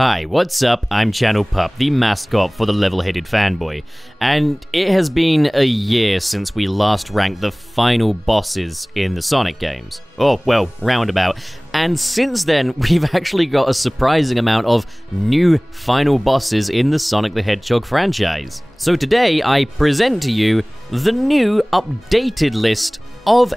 Hi, what's up? I'm Channel Pup, the mascot for the level-headed fanboy, and it has been a year since we last ranked the final bosses in the Sonic games. Oh, well, roundabout. And since then, we've actually got a surprising amount of new final bosses in the Sonic the Hedgehog franchise. So today, I present to you the new updated list of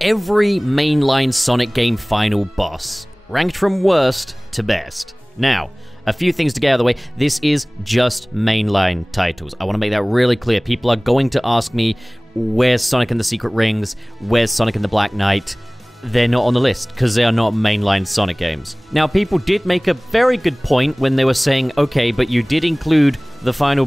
every mainline Sonic game final boss, ranked from worst to best. Now, a few things to get out of the way. This is just mainline titles. I want to make that really clear. People are going to ask me, where's Sonic and the Secret Rings? Where's Sonic and the Black Knight? They're not on the list because they are not mainline Sonic games. Now, people did make a very good point when they were saying, okay, but you did include the final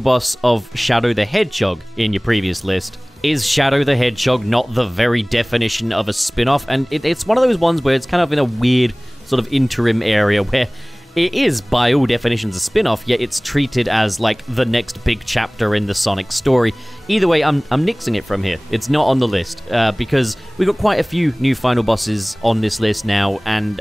boss of Shadow the Hedgehog in your previous list. Is Shadow the Hedgehog not the very definition of a spin off? And it, it's one of those ones where it's kind of in a weird sort of interim area where it is, by all definitions, a spin off, yet it's treated as like the next big chapter in the Sonic story. Either way, I'm, I'm nixing it from here. It's not on the list uh, because we've got quite a few new final bosses on this list now, and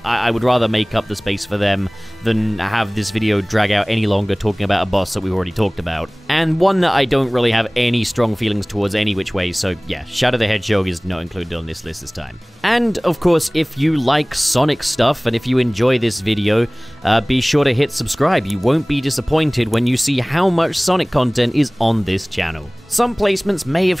I, I would rather make up the space for them than have this video drag out any longer talking about a boss that we've already talked about. And one that I don't really have any strong feelings towards any which way, so yeah, Shadow the Hedgehog is not included on this list this time. And of course, if you like Sonic stuff and if you enjoy this video, uh, be sure to hit subscribe. You won't be disappointed when you see how much Sonic content is on this channel. Some placements may have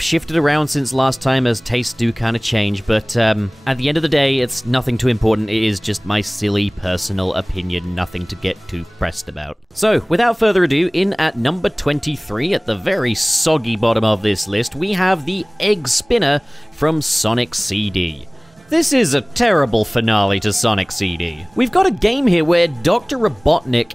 shifted around since last time as tastes do kind of change, but um, at the end of the day, it's nothing too important. It is just my silly personal opinion, nothing to get too pressed about. So, without further ado, in at number 23, at the very soggy bottom of this list, we have the Egg Spinner from Sonic CD. This is a terrible finale to Sonic CD. We've got a game here where Dr. Robotnik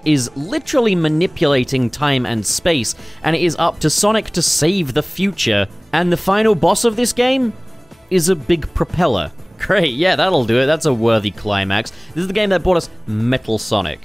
is literally manipulating time and space, and it is up to Sonic to save the future. And the final boss of this game is a big propeller. Great, yeah, that'll do it. That's a worthy climax. This is the game that brought us Metal Sonic.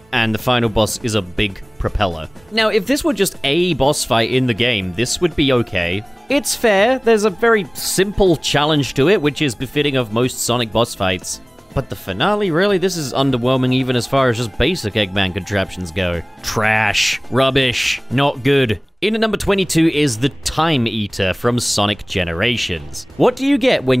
And the final boss is a big propeller. Now, if this were just a boss fight in the game, this would be okay. It's fair, there's a very simple challenge to it, which is befitting of most Sonic boss fights. But the finale, really? This is underwhelming even as far as just basic Eggman contraptions go. Trash. Rubbish. Not good. In at number 22 is the Time Eater from Sonic Generations. What do you get when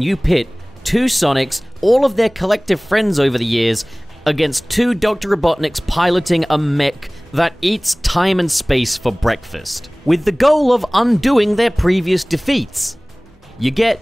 you pit two Sonics, all of their collective friends over the years, against two Dr. Robotniks piloting a mech that eats time and space for breakfast, with the goal of undoing their previous defeats. You get.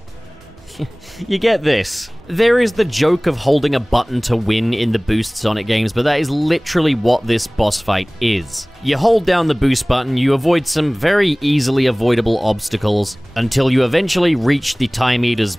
you get this. There is the joke of holding a button to win in the Boost Sonic games, but that is literally what this boss fight is. You hold down the boost button, you avoid some very easily avoidable obstacles, until you eventually reach the Time Eater's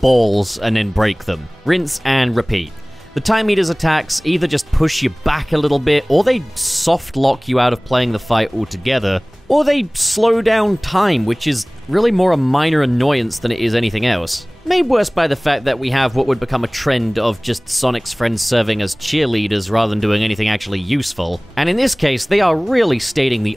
balls and then break them. Rinse and repeat. The Time Eater's attacks either just push you back a little bit, or they soft lock you out of playing the fight altogether, or they slow down time, which is really more a minor annoyance than it is anything else. Made worse by the fact that we have what would become a trend of just Sonic's friends serving as cheerleaders rather than doing anything actually useful. And in this case, they are really stating the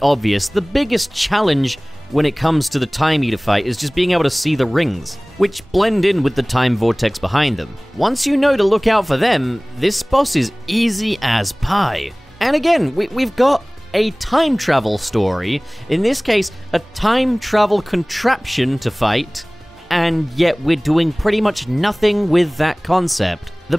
obvious. The biggest challenge when it comes to the Time Eater fight is just being able to see the rings, which blend in with the time vortex behind them. Once you know to look out for them, this boss is easy as pie. And again, we, we've got a time travel story, in this case, a time travel contraption to fight, and yet we're doing pretty much nothing with that concept. The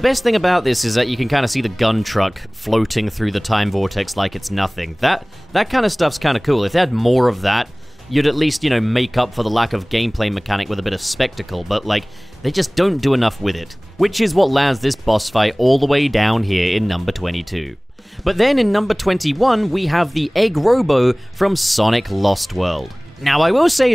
best thing about this is that you can kind of see the gun truck floating through the time vortex like it's nothing. That that kind of stuff's kind of cool. If they had more of that, you'd at least, you know, make up for the lack of gameplay mechanic with a bit of spectacle, but like, they just don't do enough with it. Which is what lands this boss fight all the way down here in number 22. But then in number 21, we have the Egg Robo from Sonic Lost World. Now, I will say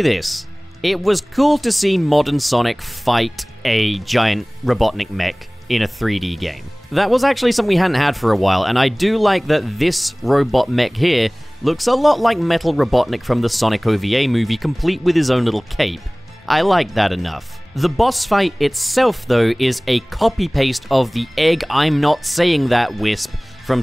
this. It was cool to see modern Sonic fight a giant Robotnik mech in a 3D game. That was actually something we hadn't had for a while, and I do like that this robot mech here looks a lot like Metal Robotnik from the Sonic OVA movie, complete with his own little cape. I like that enough. The boss fight itself, though, is a copy paste of the Egg I'm Not Saying That Wisp from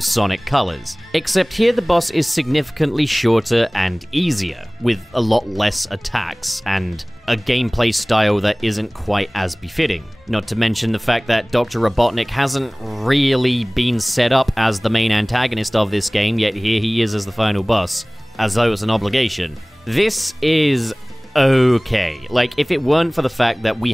Sonic Colors. Except here the boss is significantly shorter and easier, with a lot less attacks and a gameplay style that isn't quite as befitting. Not to mention the fact that Dr. Robotnik hasn't really been set up as the main antagonist of this game, yet here he is as the final boss, as though it's an obligation. This is okay. Like, if it weren't for the fact that we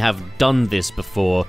have done this before,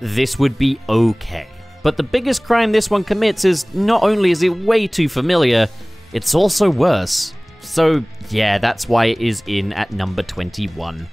this would be okay. But the biggest crime this one commits is not only is it way too familiar, it's also worse. So, yeah, that's why it is in at number 21.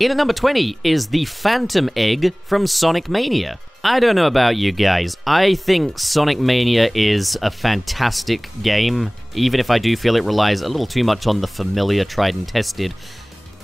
In at number 20 is the Phantom Egg from Sonic Mania. I don't know about you guys. I think Sonic Mania is a fantastic game, even if I do feel it relies a little too much on the familiar, tried and tested.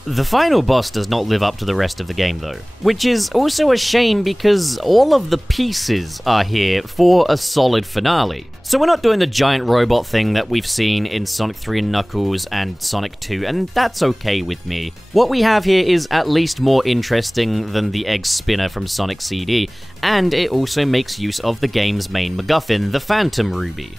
The final boss does not live up to the rest of the game, though, which is also a shame because all of the pieces are here for a solid finale. So we're not doing the giant robot thing that we've seen in Sonic 3 and Knuckles and Sonic 2, and that's okay with me. What we have here is at least more interesting than the egg spinner from Sonic CD, and it also makes use of the game's main MacGuffin, the Phantom Ruby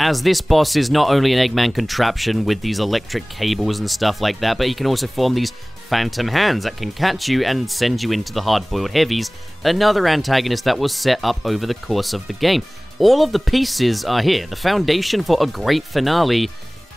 as this boss is not only an Eggman contraption with these electric cables and stuff like that, but he can also form these phantom hands that can catch you and send you into the hard-boiled heavies, another antagonist that was set up over the course of the game. All of the pieces are here. The foundation for a great finale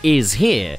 is here.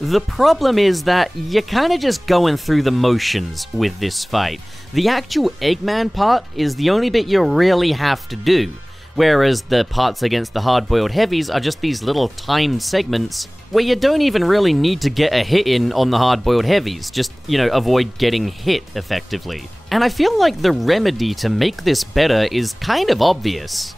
The problem is that you're kind of just going through the motions with this fight. The actual Eggman part is the only bit you really have to do whereas the parts against the hard-boiled heavies are just these little timed segments where you don't even really need to get a hit in on the hard-boiled heavies, just, you know, avoid getting hit effectively. And I feel like the remedy to make this better is kind of obvious.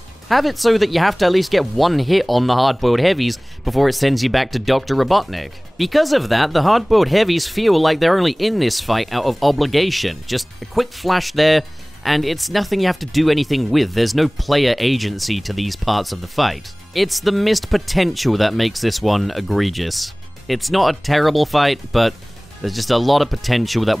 Have it so that you have to at least get one hit on the hard-boiled heavies before it sends you back to Dr. Robotnik. Because of that, the hard-boiled heavies feel like they're only in this fight out of obligation. Just a quick flash there, and it's nothing you have to do anything with. There's no player agency to these parts of the fight. It's the missed potential that makes this one egregious. It's not a terrible fight, but there's just a lot of potential that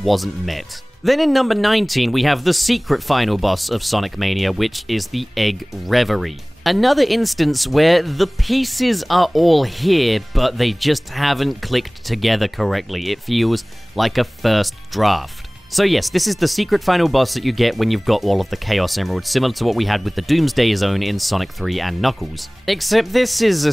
wasn't met. Then in number 19, we have the secret final boss of Sonic Mania, which is the Egg Reverie. Another instance where the pieces are all here, but they just haven't clicked together correctly. It feels like a first draft. So yes, this is the secret final boss that you get when you've got all of the Chaos Emeralds, similar to what we had with the Doomsday Zone in Sonic 3 and Knuckles. Except this is a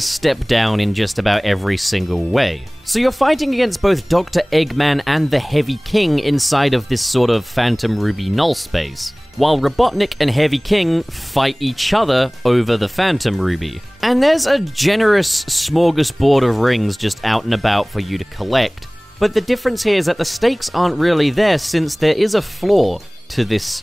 step down in just about every single way. So you're fighting against both Dr. Eggman and the Heavy King inside of this sort of Phantom Ruby null space while Robotnik and Heavy King fight each other over the Phantom Ruby. And there's a generous smorgasbord of rings just out and about for you to collect, but the difference here is that the stakes aren't really there since there is a flaw to this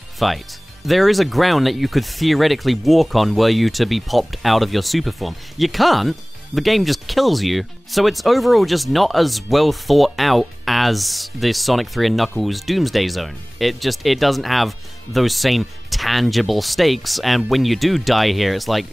fight. There is a ground that you could theoretically walk on were you to be popped out of your super form. You can't, the game just kills you. So it's overall just not as well thought out as the Sonic 3 and Knuckles Doomsday Zone. It just it doesn't have those same tangible stakes and when you do die here it's like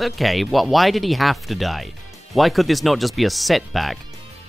okay, why did he have to die? Why could this not just be a setback?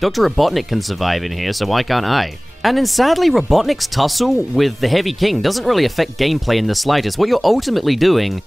Dr. Robotnik can survive in here, so why can't I? And then sadly, Robotnik's tussle with the Heavy King doesn't really affect gameplay in the slightest. What you're ultimately doing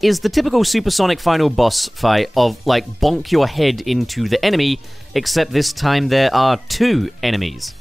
is the typical Supersonic final boss fight of, like, bonk your head into the enemy, except this time there are two enemies.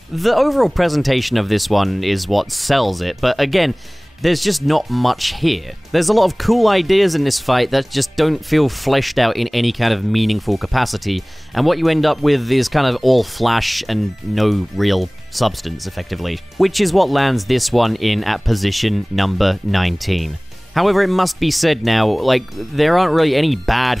The overall presentation of this one is what sells it, but again, there's just not much here. There's a lot of cool ideas in this fight that just don't feel fleshed out in any kind of meaningful capacity, and what you end up with is kind of all flash and no real substance, effectively. Which is what lands this one in at position number 19. However, it must be said now, like, there aren't really any bad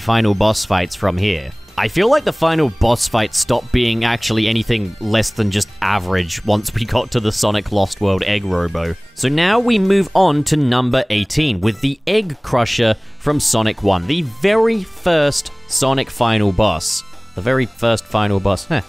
final boss fights from here. I feel like the final boss fight stopped being actually anything less than just average once we got to the Sonic Lost World Egg Robo. So now we move on to number 18 with the Egg Crusher from Sonic 1, the very first Sonic final boss. The very first final boss. Heh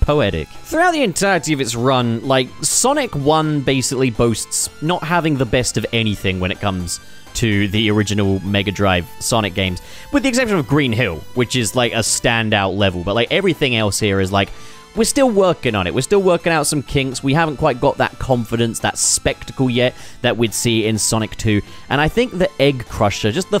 poetic. Throughout the entirety of its run, like, Sonic 1 basically boasts not having the best of anything when it comes to the original Mega Drive Sonic games, with the exception of Green Hill, which is like a standout level. But like everything else here is like we're still working on it. We're still working out some kinks. We haven't quite got that confidence, that spectacle yet that we'd see in Sonic 2. And I think the Egg Crusher, just the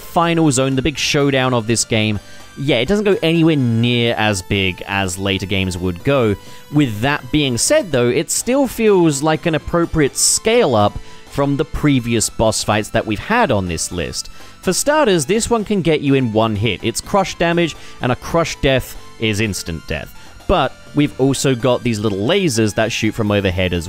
final zone, the big showdown of this game, yeah, it doesn't go anywhere near as big as later games would go. With that being said, though, it still feels like an appropriate scale up from the previous boss fights that we've had on this list. For starters, this one can get you in one hit. It's crush damage, and a crush death is instant death. But we've also got these little lasers that shoot from overhead as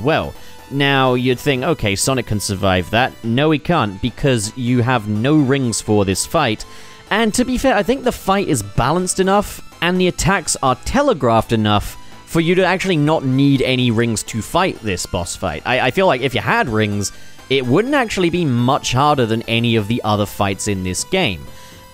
well. Now, you'd think, okay, Sonic can survive that. No, he can't, because you have no rings for this fight, and to be fair, I think the fight is balanced enough, and the attacks are telegraphed enough for you to actually not need any rings to fight this boss fight. I, I, feel like if you had rings, it wouldn't actually be much harder than any of the other fights in this game.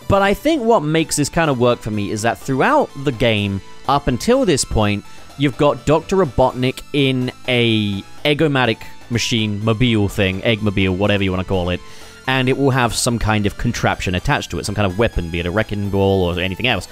But I think what makes this kind of work for me is that throughout the game, up until this point, you've got Dr. Robotnik in a Eggomatic machine, mobile thing, Eggmobile, whatever you want to call it, and it will have some kind of contraption attached to it, some kind of weapon, be it a wrecking ball or anything else.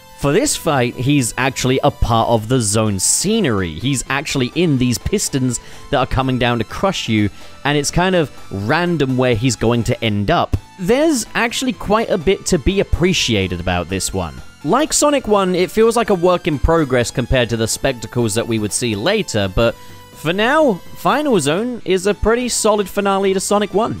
For this fight, he's actually a part of the zone scenery. He's actually in these pistons that are coming down to crush you, and it's kind of random where he's going to end up. There's actually quite a bit to be appreciated about this one. Like Sonic 1, it feels like a work in progress compared to the spectacles that we would see later, but for now, Final Zone is a pretty solid finale to Sonic 1.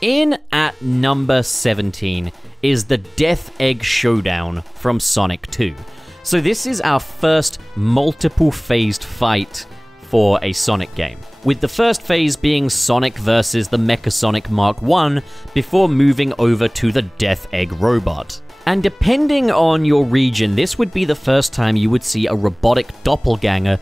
In at number 17 is the Death Egg Showdown from Sonic 2. So this is our first multiple phased fight for a Sonic game, with the first phase being Sonic versus the Mecha Sonic Mark 1 before moving over to the Death Egg robot. And depending on your region, this would be the first time you would see a robotic doppelganger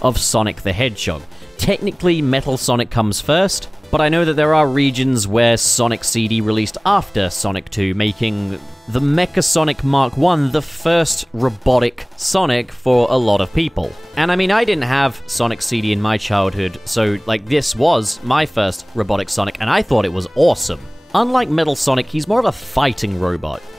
of Sonic the Hedgehog. Technically, Metal Sonic comes first, but I know that there are regions where Sonic CD released after Sonic 2, making the Mecha Sonic Mark 1 the first robotic Sonic for a lot of people. And I mean, I didn't have Sonic CD in my childhood, so like this was my first robotic Sonic, and I thought it was awesome. Unlike Metal Sonic, he's more of a fighting robot,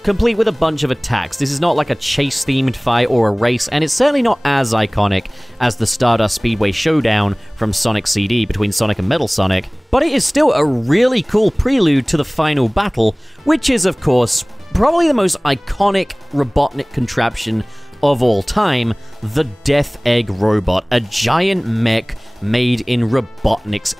complete with a bunch of attacks. This is not like a chase-themed fight or a race, and it's certainly not as iconic as the Stardust Speedway Showdown from Sonic CD between Sonic and Metal Sonic, but it is still a really cool prelude to the final battle, which is, of course, probably the most iconic Robotnik contraption of all time, the Death Egg Robot, a giant mech made in Robotnik's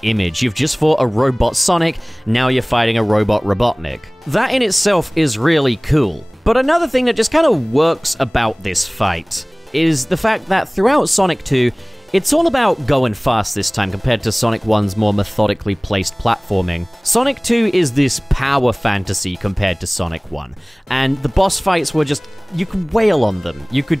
image. You've just fought a robot Sonic, now you're fighting a robot Robotnik. That in itself is really cool. But another thing that just kind of works about this fight is the fact that throughout Sonic 2, it's all about going fast this time compared to Sonic 1's more methodically placed platforming. Sonic 2 is this power fantasy compared to Sonic 1, and the boss fights were just, you could wail on them. You could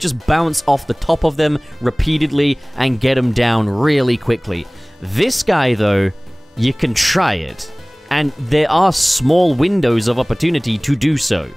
just bounce off the top of them repeatedly and get them down really quickly. This guy, though, you can try it, and there are small windows of opportunity to do so.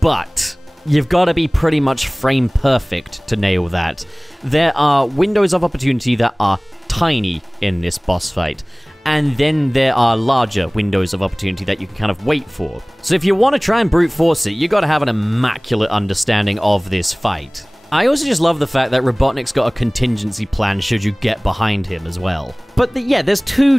But you've got to be pretty much frame perfect to nail that. There are windows of opportunity that are tiny in this boss fight, and then there are larger windows of opportunity that you can kind of wait for. So if you want to try and brute force it, you've got to have an immaculate understanding of this fight. I also just love the fact that Robotnik's got a contingency plan should you get behind him as well. But the, yeah, there's two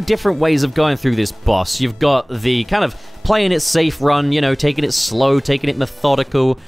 different ways of going through this boss. You've got the kind of playing it safe run, you know, taking it slow, taking it methodical,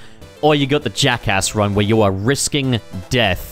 or you got the jackass run where you are risking death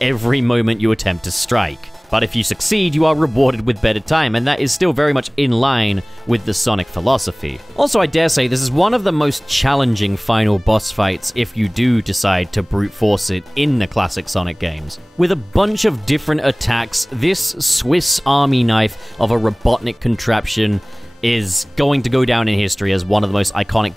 every moment you attempt to strike. But if you succeed, you are rewarded with better time, and that is still very much in line with the Sonic philosophy. Also, I dare say this is one of the most challenging final boss fights if you do decide to brute force it in the classic Sonic games. With a bunch of different attacks, this Swiss army knife of a Robotnik contraption is going to go down in history as one of the most iconic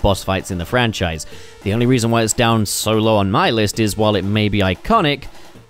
boss fights in the franchise. The only reason why it's down so low on my list is while it may be iconic,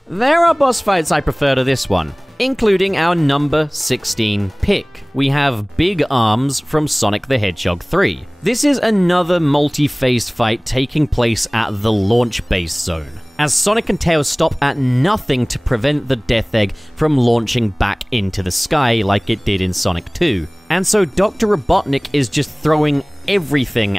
there are boss fights I prefer to this one, including our number 16 pick. We have Big Arms from Sonic the Hedgehog 3. This is another multi-phase fight taking place at the launch base zone as Sonic and Tails stop at nothing to prevent the Death Egg from launching back into the sky like it did in Sonic 2. And so Dr. Robotnik is just throwing everything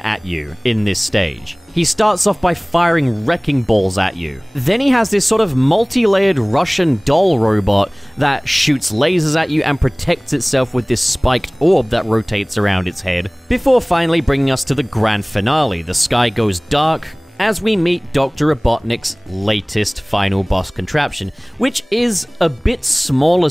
at you in this stage. He starts off by firing wrecking balls at you. Then he has this sort of multi-layered Russian doll robot that shoots lasers at you and protects itself with this spiked orb that rotates around its head, before finally bringing us to the grand finale. The sky goes dark, as we meet Dr. Robotnik's latest final boss contraption, which is a bit smaller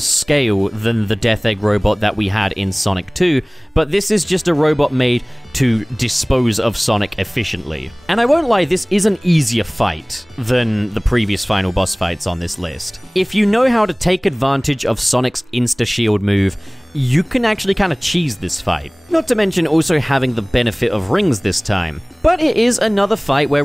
scale than the Death Egg robot that we had in Sonic 2, but this is just a robot made to dispose of Sonic efficiently. And I won't lie, this is an easier fight than the previous final boss fights on this list. If you know how to take advantage of Sonic's insta-shield move, you can actually kind of cheese this fight. Not to mention also having the benefit of rings this time. But it is another fight where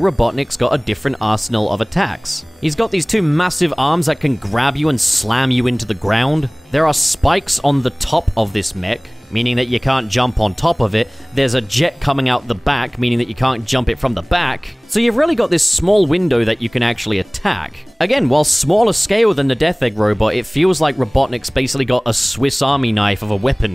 Robotnik's got a different arsenal of attacks. He's got these two massive arms that can grab you and slam you into the ground. There are spikes on the top of this mech, meaning that you can't jump on top of it. There's a jet coming out the back, meaning that you can't jump it from the back. So you've really got this small window that you can actually attack. Again, while smaller scale than the Death Egg robot, it feels like Robotnik's basically got a Swiss Army knife of a weapon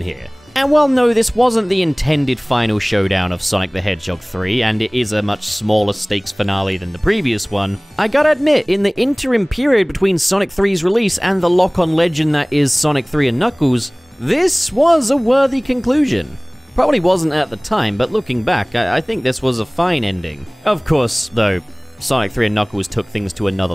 here. And while no, this wasn't the intended final showdown of Sonic the Hedgehog 3, and it is a much smaller stakes finale than the previous one, I gotta admit, in the interim period between Sonic 3's release and the lock-on legend that is Sonic 3 and Knuckles, this was a worthy conclusion. Probably wasn't at the time, but looking back, I, I think this was a fine ending. Of course, though, Sonic 3 and Knuckles took things to another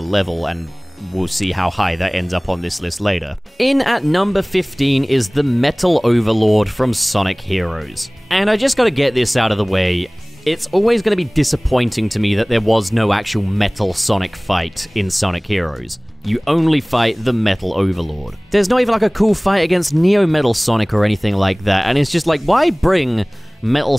level, and we'll see how high that ends up on this list later. In at number 15 is the Metal Overlord from Sonic Heroes. And I just gotta get this out of the way. It's always going to be disappointing to me that there was no actual Metal Sonic fight in Sonic Heroes you only fight the Metal Overlord. There's not even like a cool fight against Neo Metal Sonic or anything like that, and it's just like, why bring Metal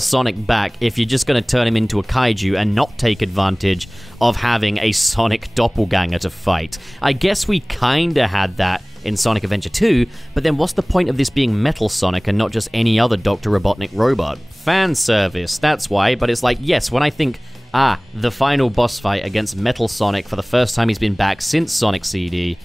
Sonic back if you're just going to turn him into a kaiju and not take advantage of having a Sonic doppelganger to fight? I guess we kinda had that in Sonic Adventure 2, but then what's the point of this being Metal Sonic and not just any other Dr. Robotnik robot? Fan service, that's why, but it's like, yes, when I think Ah, the final boss fight against Metal Sonic for the first time he's been back since Sonic CD.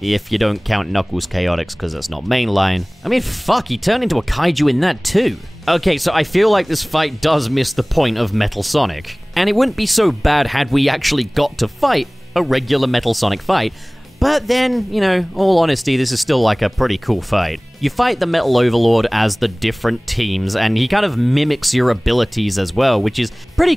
If you don't count Knuckles Chaotix, because that's not mainline. I mean, fuck, he turned into a kaiju in that too. Okay, so I feel like this fight does miss the point of Metal Sonic. And it wouldn't be so bad had we actually got to fight a regular Metal Sonic fight. But then, you know, all honesty, this is still like a pretty cool fight. You fight the Metal Overlord as the different teams, and he kind of mimics your abilities as well, which is pretty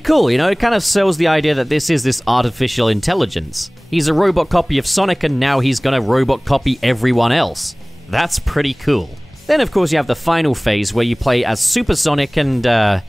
cool, you know? It kind of sells the idea that this is this artificial intelligence. He's a robot copy of Sonic, and now he's gonna robot copy everyone else. That's pretty cool. Then, of course, you have the final phase where you play as Super Sonic and, uh,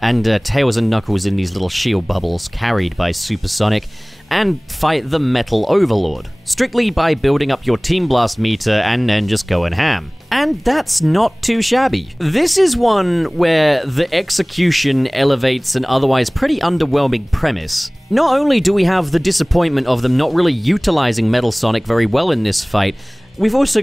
and uh, Tails and Knuckles in these little shield bubbles carried by Super Sonic and fight the Metal Overlord, strictly by building up your Team Blast meter and then just going ham. And that's not too shabby. This is one where the execution elevates an otherwise pretty underwhelming premise. Not only do we have the disappointment of them not really utilizing Metal Sonic very well in this fight, We've also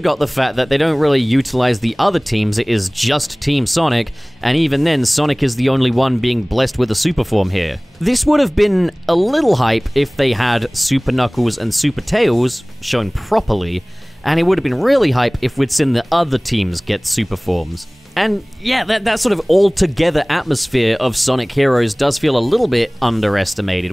got the fact that they don't really utilize the other teams, it is just Team Sonic, and even then, Sonic is the only one being blessed with a super form here. This would have been a little hype if they had Super Knuckles and Super Tails shown properly, and it would have been really hype if we'd seen the other teams get super forms. And yeah, that, that sort of all-together atmosphere of Sonic Heroes does feel a little bit underestimated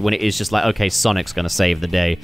when it is just like, okay, Sonic's gonna save the day.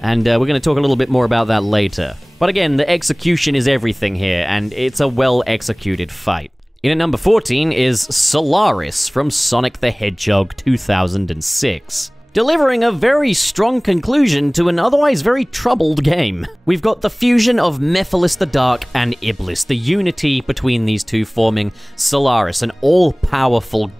And uh, we're gonna talk a little bit more about that later. But again, the execution is everything here, and it's a well-executed fight. In at number 14 is Solaris from Sonic the Hedgehog 2006 delivering a very strong conclusion to an otherwise very troubled game. We've got the fusion of Mephiles the Dark and Iblis, the unity between these two forming Solaris, an all-powerful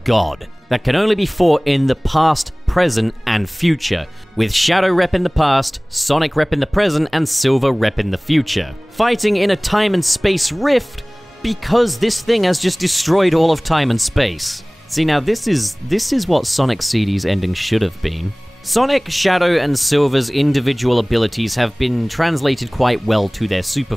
god that can only be fought in the past, present, and future, with Shadow rep in the past, Sonic rep in the present, and Silver rep in the future. Fighting in a time and space rift because this thing has just destroyed all of time and space. See now this is this is what Sonic CD's ending should have been. Sonic, Shadow, and Silver's individual abilities have been translated quite well to their super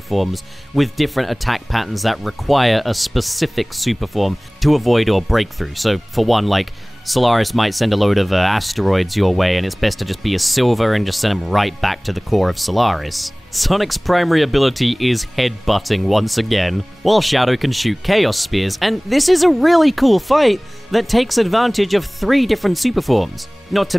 forms, with different attack patterns that require a specific super form to avoid or break through. So, for one, like, Solaris might send a load of uh, asteroids your way, and it's best to just be a Silver and just send them right back to the core of Solaris. Sonic's primary ability is headbutting once again, while Shadow can shoot Chaos Spears, and this is a really cool fight that takes advantage of three different super forms. Not to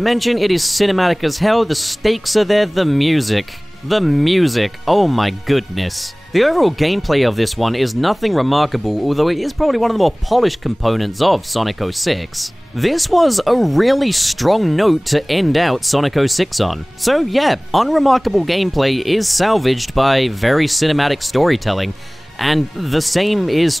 mention, it is cinematic as hell, the stakes are there, the music. The music, oh my goodness. The overall gameplay of this one is nothing remarkable, although it is probably one of the more polished components of Sonic 06. This was a really strong note to end out Sonic 06 on. So yeah, unremarkable gameplay is salvaged by very cinematic storytelling, and the same is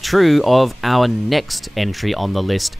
true of our next entry on the list.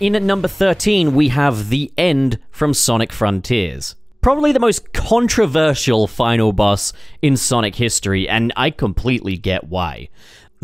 In at number 13, we have The End from Sonic Frontiers. Probably the most controversial final boss in Sonic history, and I completely get why.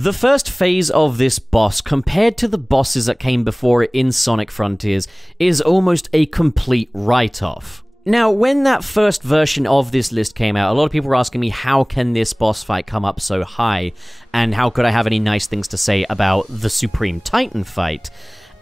The first phase of this boss, compared to the bosses that came before it in Sonic Frontiers, is almost a complete write off. Now, when that first version of this list came out, a lot of people were asking me how can this boss fight come up so high, and how could I have any nice things to say about the Supreme Titan fight?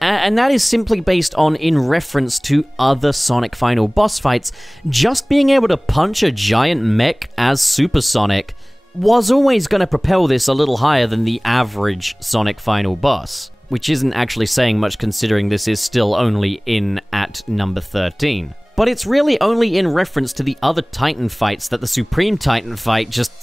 And that is simply based on in reference to other Sonic Final boss fights. Just being able to punch a giant mech as Super Sonic was always going to propel this a little higher than the average Sonic Final boss, which isn't actually saying much considering this is still only in at number 13. But it's really only in reference to the other Titan fights that the Supreme Titan fight just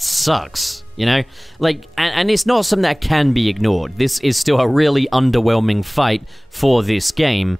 sucks, you know? Like, and, and it's not something that can be ignored. This is still a really underwhelming fight for this game,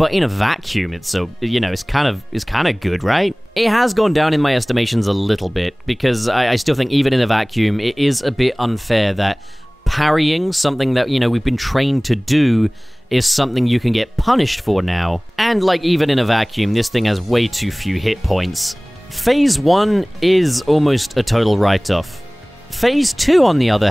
but in a vacuum, it's so you know it's kind of it's kind of good, right? It has gone down in my estimations a little bit because I, I still think even in a vacuum, it is a bit unfair that parrying something that you know we've been trained to do is something you can get punished for now. And like even in a vacuum, this thing has way too few hit points. Phase 1 is almost a total write-off. Phase 2, on the other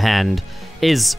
hand, is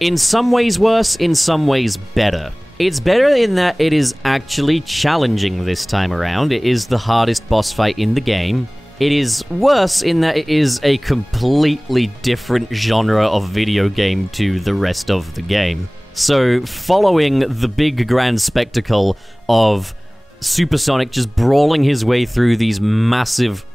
in some ways worse, in some ways better. It's better in that it is actually challenging this time around. It is the hardest boss fight in the game. It is worse in that it is a completely different genre of video game to the rest of the game. So, following the big grand spectacle of Supersonic just brawling his way through these massive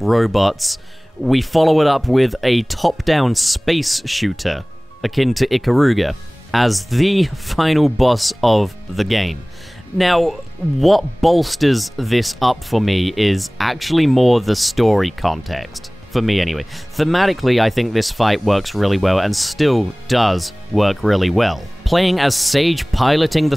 robots, we follow it up with a top down space shooter akin to Ikaruga as the final boss of the game. Now, what bolsters this up for me is actually more the story context. For me, anyway. Thematically, I think this fight works really well and still does work really well. Playing as Sage piloting the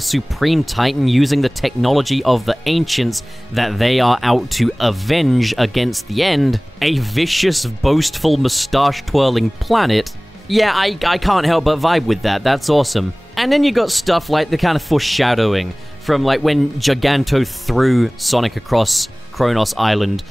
Supreme Titan using the technology of the Ancients that they are out to avenge against the end, a vicious, boastful, mustache twirling planet yeah, I, I can't help but vibe with that. That's awesome. And then you got stuff like the kind of foreshadowing from like when Giganto threw Sonic across Kronos Island,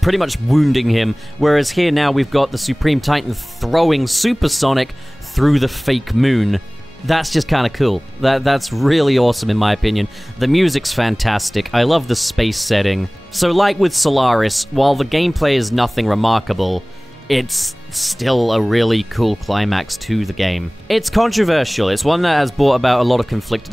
pretty much wounding him. Whereas here now we've got the Supreme Titan throwing Super Sonic through the fake moon. That's just kind of cool. That that's really awesome in my opinion. The music's fantastic. I love the space setting. So like with Solaris, while the gameplay is nothing remarkable, it's still a really cool climax to the game. It's controversial. It's one that has brought about a lot of conflicted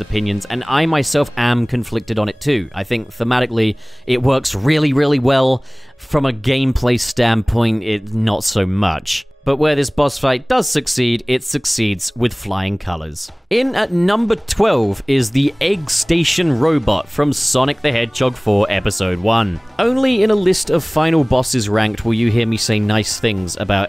opinions, and I myself am conflicted on it too. I think thematically it works really, really well. From a gameplay standpoint, it not so much but where this boss fight does succeed, it succeeds with flying colors. In at number 12 is the Egg Station Robot from Sonic the Hedgehog 4 Episode 1. Only in a list of final bosses ranked will you hear me say nice things about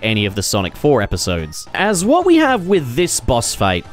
any of the Sonic 4 episodes. As what we have with this boss fight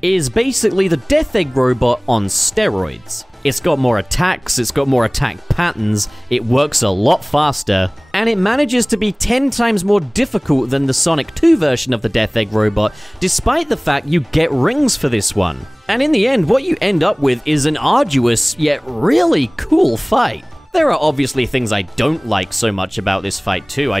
is basically the Death Egg Robot on steroids. It's got more attacks, it's got more attack patterns, it works a lot faster, and it manages to be 10 times more difficult than the Sonic 2 version of the Death Egg robot, despite the fact you get rings for this one. And in the end, what you end up with is an arduous, yet really cool fight. There are obviously things I don't like so much about this fight too. I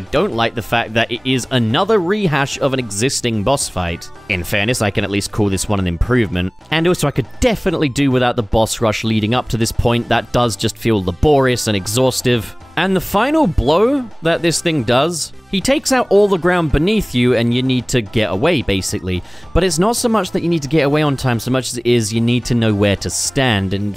don't like the fact that it is another rehash of an existing boss fight. In fairness, I can at least call this one an improvement. And also I could definitely do without the boss rush leading up to this point. That does just feel laborious and exhaustive. And the final blow that this thing does, he takes out all the ground beneath you and you need to get away, basically. But it's not so much that you need to get away on time so much as it is you need to know where to stand, and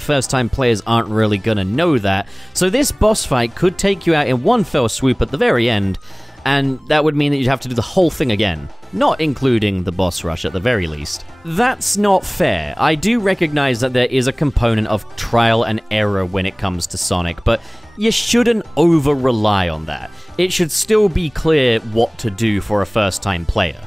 first-time players aren't really gonna know that. So this boss fight could take you out in one fell swoop at the very end, and that would mean that you'd have to do the whole thing again. Not including the boss rush at the very least. That's not fair. I do recognize that there is a component of trial and error when it comes to Sonic, but you shouldn't over rely on that. It should still be clear what to do for a first time player.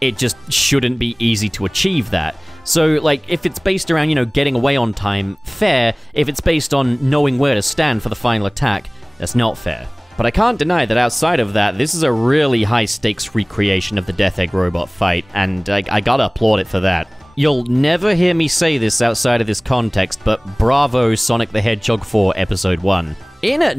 It just shouldn't be easy to achieve that. So, like, if it's based around, you know, getting away on time, fair. If it's based on knowing where to stand for the final attack, that's not fair. But I can't deny that outside of that, this is a really high stakes recreation of the Death Egg robot fight, and I, I gotta applaud it for that. You'll never hear me say this outside of this context, but bravo Sonic the Hedgehog 4 Episode 1. In at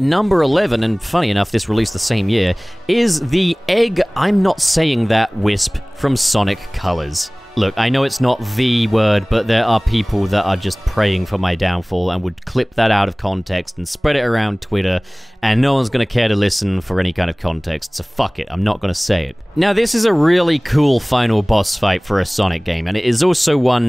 number 11, and funny enough, this released the same year, is the Egg I'm Not Saying That Wisp from Sonic Colors. Look, I know it's not the word, but there are people that are just praying for my downfall and would clip that out of context and spread it around Twitter, and no one's gonna care to listen for any kind of context, so fuck it, I'm not gonna say it. Now, this is a really cool final boss fight for a Sonic game, and it is also one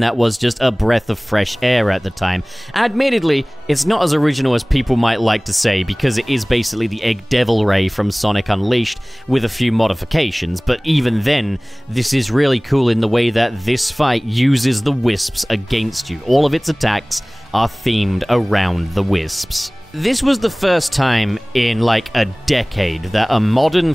that was just a breath of fresh air at the time. Admittedly, it's not as original as people might like to say, because it is basically the Egg Devil Ray from Sonic Unleashed with a few modifications, but even then, this is really cool in the way that this fight uses the Wisps against you. All of its attacks are themed around the Wisps. This was the first time in like a decade that a modern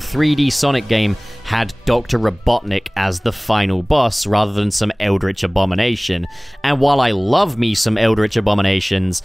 3D Sonic game had Dr. Robotnik as the final boss rather than some Eldritch Abomination. And while I love me some Eldritch Abominations,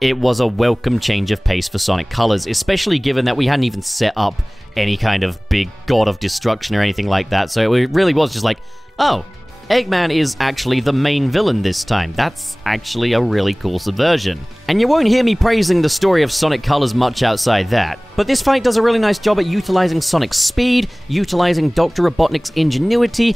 it was a welcome change of pace for Sonic Colors, especially given that we hadn't even set up any kind of big god of destruction or anything like that. So it really was just like, oh, Eggman is actually the main villain this time. That's actually a really cool subversion. And you won't hear me praising the story of Sonic Colors much outside that. But this fight does a really nice job at utilizing Sonic's speed, utilizing Dr. Robotnik's ingenuity,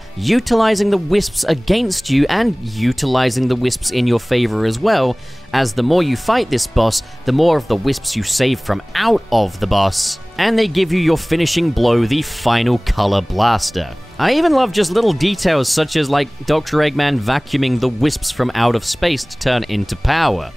utilizing the wisps against you, and utilizing the wisps in your favor as well, as the more you fight this boss, the more of the wisps you save from out of the boss, and they give you your finishing blow, the final color blaster. I even love just little details such as like Dr. Eggman vacuuming the wisps from out of space to turn into power.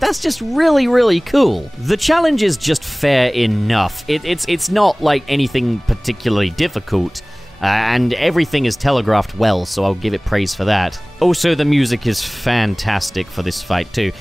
That's just really, really cool. The challenge is just fair enough. It, it's it's not like anything particularly difficult. Uh, and everything is telegraphed well, so I'll give it praise for that. Also, the music is fantastic for this fight, too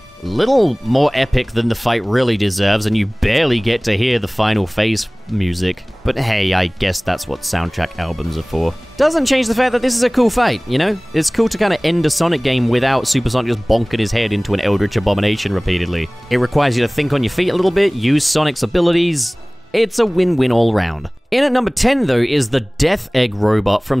little more epic than the fight really deserves, and you barely get to hear the final phase music. But hey, I guess that's what soundtrack albums are for. Doesn't change the fact that this is a cool fight, you know? It's cool to kind of end a Sonic game without Super Sonic just bonking his head into an Eldritch Abomination repeatedly. It requires you to think on your feet a little bit, use Sonic's abilities. It's a win-win all round. In at number 10, though, is the Death Egg robot from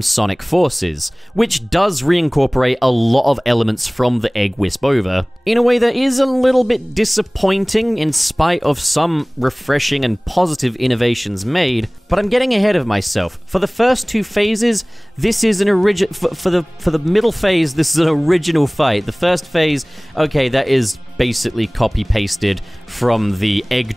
Sonic Forces, which does reincorporate a lot of elements from the Egg Wisp over, in a way that is a little bit disappointing in spite of some refreshing and positive innovations made, but I'm getting ahead of myself. For the first two phases, this is an original, for, for, the, for the middle phase, this is an original fight. The first phase, okay, that is basically copy-pasted from the Egg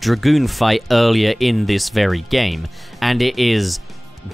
Dragoon fight earlier in this very game and it is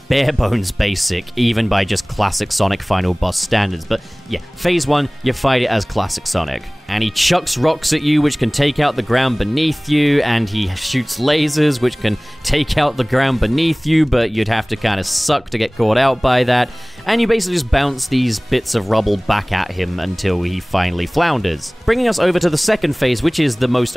bare bones basic, even by just classic Sonic Final Boss standards. But yeah, phase one, you fight it as classic Sonic. And he chucks rocks at you, which can take out the ground beneath you, and he shoots lasers, which can take out the ground beneath you, but you'd have to kind of suck to get caught out by that and you basically just bounce these bits of rubble back at him until he finally flounders. Bringing us over to the second phase, which is the most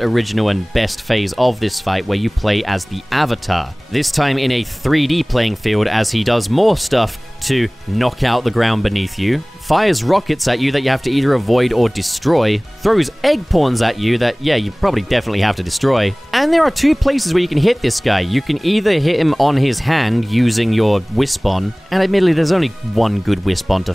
original and best phase of this fight, where you play as the Avatar. This time in a 3D playing field as he does more stuff to knock out the ground beneath you, fires rockets at you that you have to either avoid or destroy, throws egg pawns at you that, yeah, you probably definitely have to destroy. And there are two places where you can hit this guy. You can either hit him on his hand using your Wispon, and admittedly, there's only one good Wispon to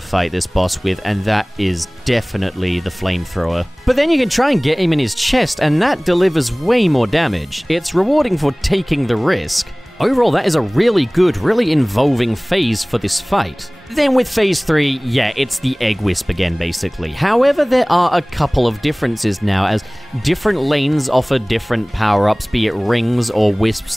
fight this boss with, and that is definitely the flamethrower. But then you can try and get him in his chest, and that delivers way more damage. It's rewarding for taking the risk. Overall, that is a really good, really involving phase for this fight. Then with Phase 3, yeah, it's the Egg Wisp again, basically. However, there are a couple of differences now, as different lanes offer different power-ups, be it rings or wisps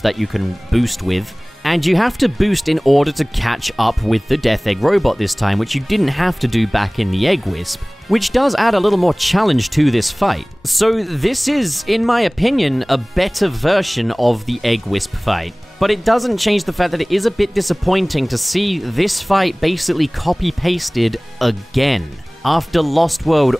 that you can boost with. And you have to boost in order to catch up with the Death Egg robot this time, which you didn't have to do back in the Egg Wisp which does add a little more challenge to this fight. So this is, in my opinion, a better version of the Egg Wisp fight. But it doesn't change the fact that it is a bit disappointing to see this fight basically copy pasted again, after Lost World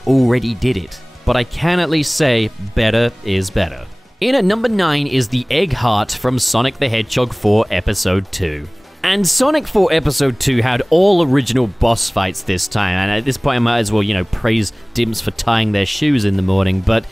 already did it. But I can at least say better is better. In at number 9 is the Egg Heart from Sonic the Hedgehog 4 Episode 2. And Sonic 4 Episode 2 had all original boss fights this time, and at this point I might as well, you know, praise Dimps for tying their shoes in the morning, but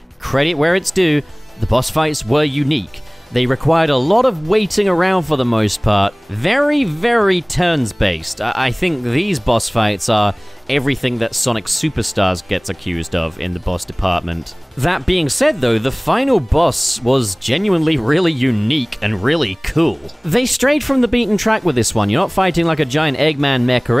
credit where it's due, the boss fights were unique. They required a lot of waiting around for the most part. Very, very turns based. I think these boss fights are everything that Sonic Superstars gets accused of in the boss department. That being said, though, the final boss was genuinely really unique and really cool. They strayed from the beaten track with this one. You're not fighting like a giant Eggman mech or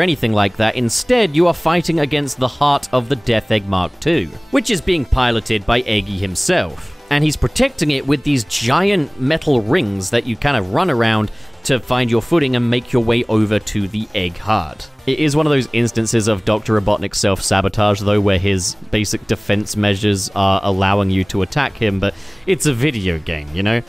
anything like that. Instead, you are fighting against the heart of the Death Egg Mark II, which is being piloted by Eggy himself and he's protecting it with these giant metal rings that you kind of run around to find your footing and make your way over to the egg heart. It is one of those instances of Dr. Robotnik's self sabotage, though, where his basic defense measures are allowing you to attack him, but it's a video game, you know?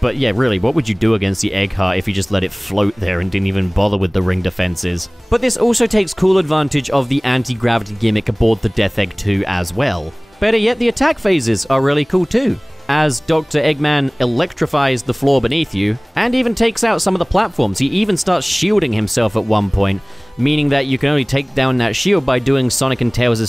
But yeah, really, what would you do against the egg heart if you just let it float there and didn't even bother with the ring defenses? But this also takes cool advantage of the anti gravity gimmick aboard the Death Egg 2 as well. Better yet, the attack phases are really cool too as Dr. Eggman electrifies the floor beneath you and even takes out some of the platforms. He even starts shielding himself at one point, meaning that you can only take down that shield by doing Sonic and Tails'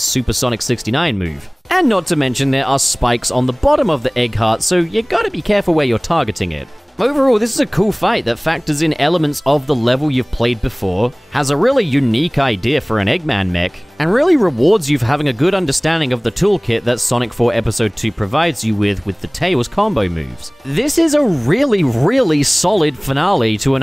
Supersonic 69 move. And not to mention, there are spikes on the bottom of the egg heart, so you gotta be careful where you're targeting it. Overall, this is a cool fight that factors in elements of the level you've played before, has a really unique idea for an Eggman mech, and really rewards you for having a good understanding of the toolkit that Sonic 4 Episode 2 provides you with with the Tails combo moves. This is a really, really solid finale to an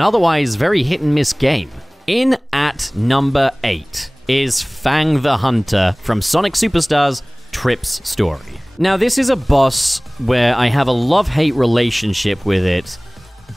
otherwise very hit and miss game. In at number 8 is Fang the Hunter from Sonic Superstars Trip's story. Now, this is a boss where I have a love-hate relationship with it,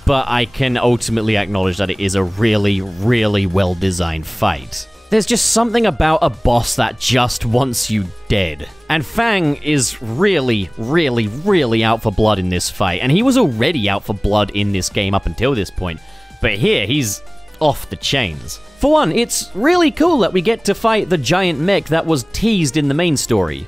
but I can ultimately acknowledge that it is a really, really well-designed fight. There's just something about a boss that just wants you dead. And Fang is really, really, really out for blood in this fight, and he was already out for blood in this game up until this point. But here, he's off the chains. For one, it's really cool that we get to fight the giant mech that was teased in the main story.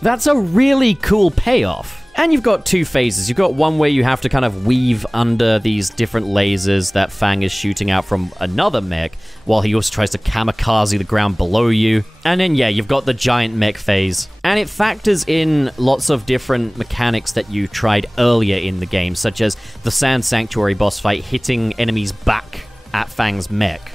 That's a really cool payoff. And you've got two phases. You've got one where you have to kind of weave under these different lasers that Fang is shooting out from another mech, while he also tries to kamikaze the ground below you. And then, yeah, you've got the giant mech phase. And it factors in lots of different mechanics that you tried earlier in the game, such as the Sand Sanctuary boss fight hitting enemies back at Fang's mech.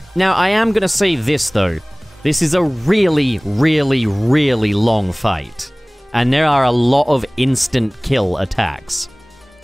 Now, I am going to say this, though. This is a really, really, really long fight. And there are a lot of instant kill attacks.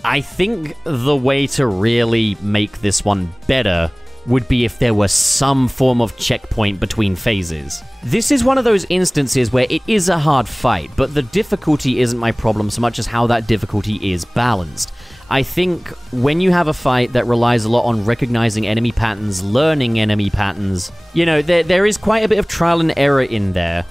I think the way to really make this one better would be if there were some form of checkpoint between phases. This is one of those instances where it is a hard fight, but the difficulty isn't my problem so much as how that difficulty is balanced. I think when you have a fight that relies a lot on recognizing enemy patterns, learning enemy patterns, you know, there, there is quite a bit of trial and error in there,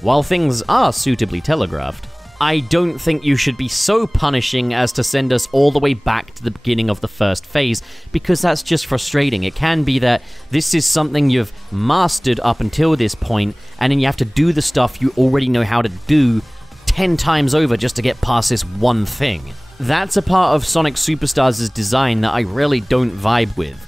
while things are suitably telegraphed. I don't think you should be so punishing as to send us all the way back to the beginning of the first phase, because that's just frustrating. It can be that this is something you've mastered up until this point, and then you have to do the stuff you already know how to do 10 times over just to get past this one thing. That's a part of Sonic Superstars' design that I really don't vibe with.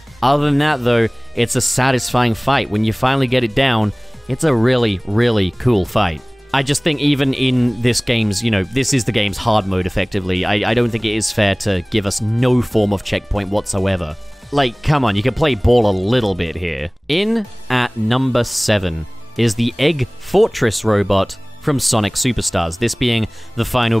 Other than that, though, it's a satisfying fight. When you finally get it down, it's a really, really cool fight. I just think even in this game's, you know, this is the game's hard mode effectively. I, I don't think it is fair to give us no form of checkpoint whatsoever. Like, come on, you can play ball a little bit here. In at number 7 is the Egg Fortress robot from Sonic Superstars, this being the final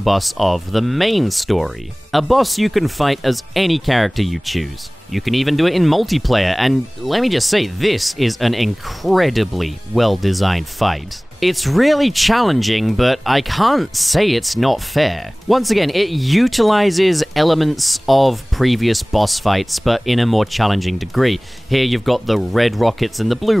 boss of the main story. A boss you can fight as any character you choose. You can even do it in multiplayer, and let me just say, this is an incredibly well designed fight. It's really challenging, but I can't say it's not fair. Once again, it utilizes elements of previous boss fights, but in a more challenging degree. Here you've got the red rockets and the blue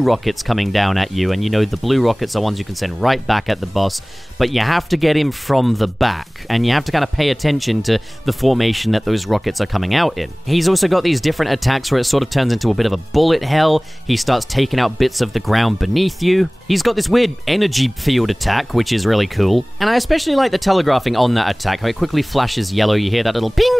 rockets coming down at you, and you know the blue rockets are ones you can send right back at the boss, but you have to get him from the back, and you have to kind of pay attention to the formation that those rockets are coming out in. He's also got these different attacks where it sort of turns into a bit of a bullet hell. He starts taking out bits of the ground beneath you. He's got this weird energy field attack, which is really cool. And I especially like the telegraphing on that attack, how it quickly flashes yellow, you hear that little ping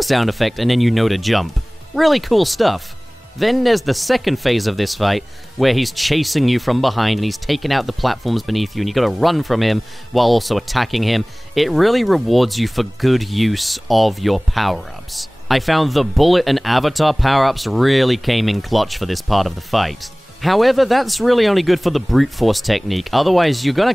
sound effect, and then you know to jump. Really cool stuff. Then there's the second phase of this fight, where he's chasing you from behind and he's taking out the platforms beneath you, and you gotta run from him while also attacking him. It really rewards you for good use of your power ups. I found the bullet and avatar power ups really came in clutch for this part of the fight. However, that's really only good for the brute force technique, otherwise you're gonna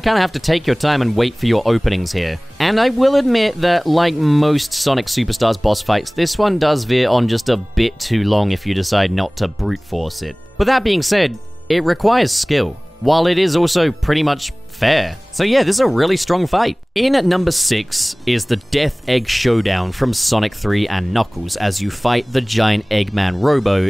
kinda have to take your time and wait for your openings here. And I will admit that, like most Sonic Superstars boss fights, this one does veer on just a bit too long if you decide not to brute force it. But that being said, it requires skill, while it is also pretty much fair. So yeah, this is a really strong fight. In at number 6 is the Death Egg Showdown from Sonic 3 and Knuckles as you fight the giant Eggman Robo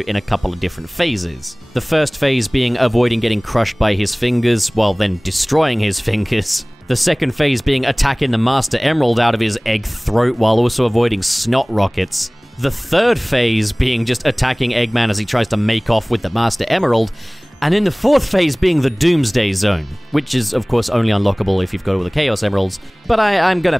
in a couple of different phases. The first phase being avoiding getting crushed by his fingers while then destroying his fingers. The second phase being attacking the Master Emerald out of his egg throat while also avoiding snot rockets. The third phase being just attacking Eggman as he tries to make off with the Master Emerald, and in the fourth phase being the Doomsday Zone, which is of course only unlockable if you've got all the Chaos Emeralds, but I, am gonna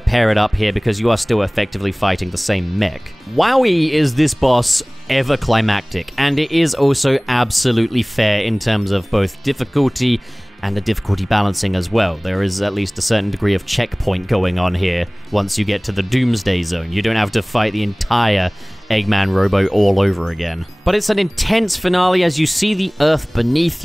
pair it up here because you are still effectively fighting the same mech. Wowie is this boss ever climactic, and it is also absolutely fair in terms of both difficulty and the difficulty balancing as well. There is at least a certain degree of checkpoint going on here once you get to the Doomsday Zone. You don't have to fight the entire Eggman Robo all over again. But it's an intense finale as you see the Earth beneath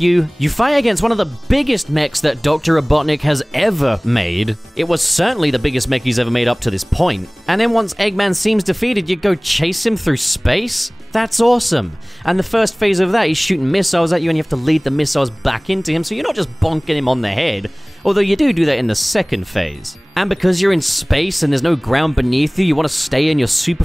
you. You fight against one of the biggest mechs that Dr. Robotnik has ever made. It was certainly the biggest mech he's ever made up to this point. And then once Eggman seems defeated, you go chase him through space? That's awesome. And the first phase of that, he's shooting missiles at you and you have to lead the missiles back into him, so you're not just bonking him on the head. Although you do do that in the second phase. And because you're in space and there's no ground beneath you, you want to stay in your super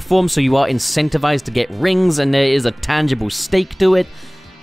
form so you are incentivized to get rings and there is a tangible stake to it.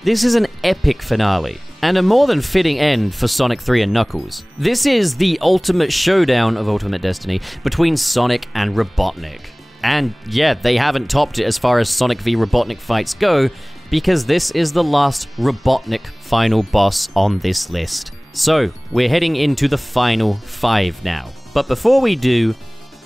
This is an epic finale. And a more than fitting end for Sonic 3 and Knuckles. This is the ultimate showdown of Ultimate Destiny between Sonic and Robotnik. And yeah, they haven't topped it as far as Sonic v Robotnik fights go, because this is the last Robotnik final boss on this list. So, we're heading into the final five now. But before we do,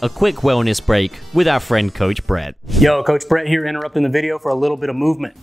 a quick wellness break with our friend Coach Brett. Yo, Coach Brett here interrupting the video for a little bit of movement.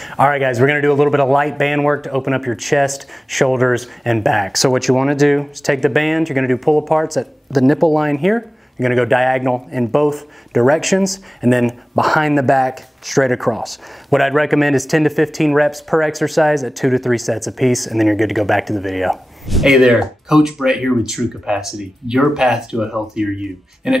All right, guys, we're gonna do a little bit of light band work to open up your chest, shoulders, and back. So what you wanna do is take the band, you're gonna do pull aparts at the nipple line here. You're gonna go diagonal in both directions and then behind the back, straight across. What I'd recommend is 10 to 15 reps per exercise at two to three sets a piece, and then you're good to go back to the video. Hey there, Coach Brett here with Trucapacity, your path to a healthier you. And at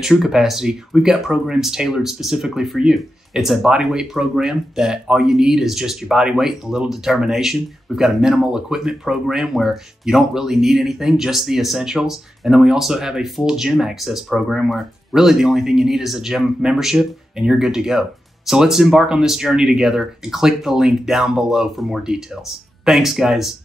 Trucapacity, we've got programs tailored specifically for you. It's a body weight program that all you need is just your body weight and a little determination. We've got a minimal equipment program where you don't really need anything, just the essentials. And then we also have a full gym access program where really the only thing you need is a gym membership and you're good to go. So let's embark on this journey together and click the link down below for more details. Thanks, guys.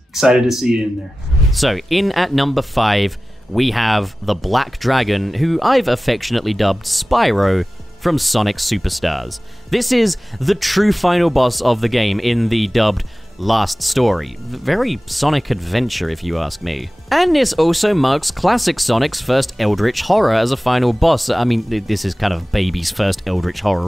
Excited to see you in there. So, in at number five, we have the Black Dragon, who I've affectionately dubbed Spyro from Sonic Superstars. This is the true final boss of the game in the dubbed last story. Very Sonic adventure, if you ask me. And this also marks classic Sonic's first Eldritch Horror as a final boss. I mean, this is kind of baby's first Eldritch Horror,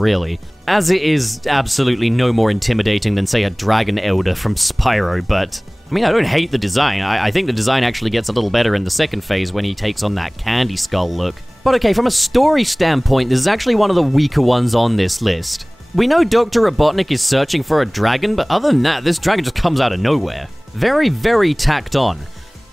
really. As it is absolutely no more intimidating than, say, a Dragon Elder from Spyro, but I mean, I don't hate the design. I, I, think the design actually gets a little better in the second phase when he takes on that candy skull look. But okay, from a story standpoint, this is actually one of the weaker ones on this list. We know Dr. Robotnik is searching for a dragon, but other than that, this dragon just comes out of nowhere. Very, very tacked on.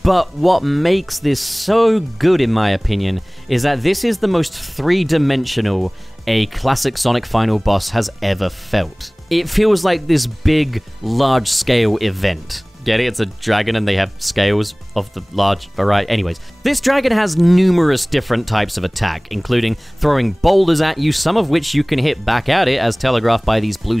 But what makes this so good, in my opinion, is that this is the most three-dimensional a classic Sonic final boss has ever felt. It feels like this big, large-scale event Get it? It's a dragon and they have scales of the large variety. Anyways, this dragon has numerous different types of attack, including throwing boulders at you, some of which you can hit back at it, as telegraphed by these blue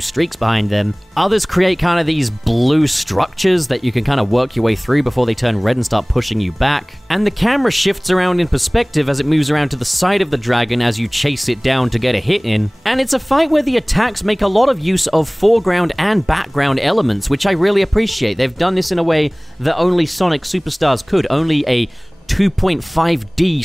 streaks behind them. Others create kind of these blue structures that you can kind of work your way through before they turn red and start pushing you back. And the camera shifts around in perspective as it moves around to the side of the dragon as you chase it down to get a hit in. And it's a fight where the attacks make a lot of use of foreground and background elements, which I really appreciate. They've done this in a way that only Sonic Superstars could, only a 2.5D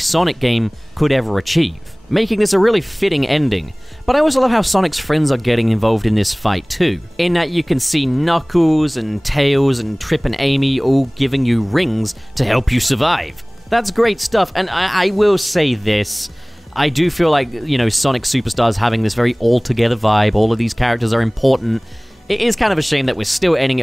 Sonic game could ever achieve, making this a really fitting ending. But I also love how Sonic's friends are getting involved in this fight too, in that you can see Knuckles and Tails and Trip and Amy all giving you rings to help you survive. That's great stuff, and I, I will say this. I do feel like, you know, Sonic Superstars having this very all-together vibe, all of these characters are important. It is kind of a shame that we're still ending it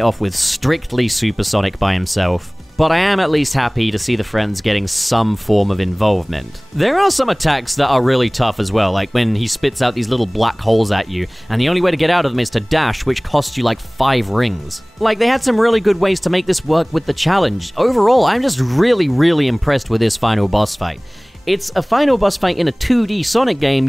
off with strictly Supersonic by himself but I am at least happy to see the friends getting some form of involvement. There are some attacks that are really tough as well, like when he spits out these little black holes at you, and the only way to get out of them is to dash, which costs you like five rings. Like, they had some really good ways to make this work with the challenge. Overall, I'm just really, really impressed with this final boss fight. It's a final boss fight in a 2D Sonic game,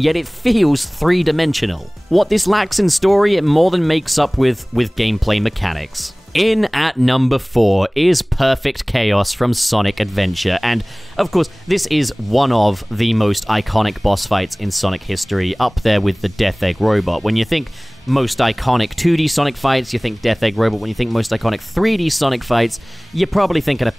yet it feels three-dimensional. What this lacks in story, it more than makes up with with gameplay mechanics. In at number 4 is Perfect Chaos from Sonic Adventure, and of course, this is one of the most iconic boss fights in Sonic history, up there with the Death Egg Robot. When you think most iconic 2D Sonic fights, you think Death Egg Robot. When you think most iconic 3D Sonic fights, you're probably thinking of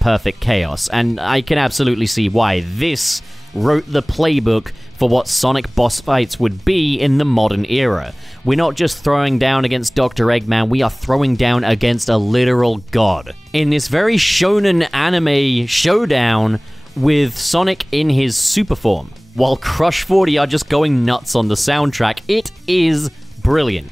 Perfect Chaos, and I can absolutely see why this wrote the playbook for what Sonic boss fights would be in the modern era. We're not just throwing down against Dr. Eggman, we are throwing down against a literal god. In this very shonen anime showdown with Sonic in his super form, while Crush 40 are just going nuts on the soundtrack, it is brilliant.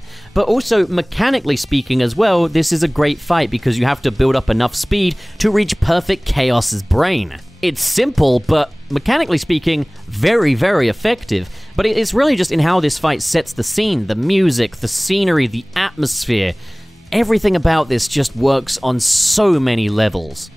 But also, mechanically speaking as well, this is a great fight because you have to build up enough speed to reach Perfect Chaos's brain. It's simple, but mechanically speaking, very, very effective. But it's really just in how this fight sets the scene, the music, the scenery, the atmosphere. Everything about this just works on so many levels.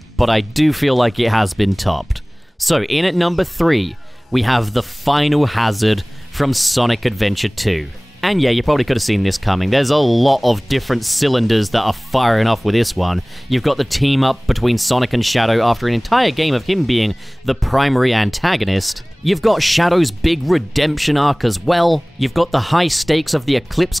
But I do feel like it has been topped. So, in at number 3, we have the final hazard from Sonic Adventure 2. And yeah, you probably could have seen this coming. There's a lot of different cylinders that are firing off with this one. You've got the team up between Sonic and Shadow after an entire game of him being the primary antagonist. You've got Shadow's big redemption arc as well. You've got the high stakes of the Eclipse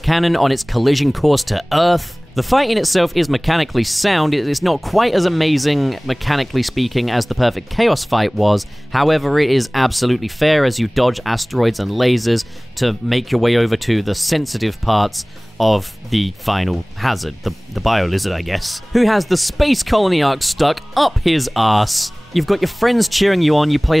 Cannon on its collision course to Earth. The fight in itself is mechanically sound, it's not quite as amazing, mechanically speaking, as the Perfect Chaos fight was, however, it is absolutely fair as you dodge asteroids and lasers to make your way over to the sensitive parts of the final hazard, the, the Bio Lizard, I guess, who has the Space Colony ARK stuck up his ass. You've got your friends cheering you on, you play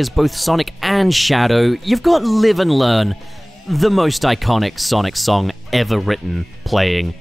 as both Sonic and Shadow, you've got Live and Learn, the most iconic Sonic song ever written, playing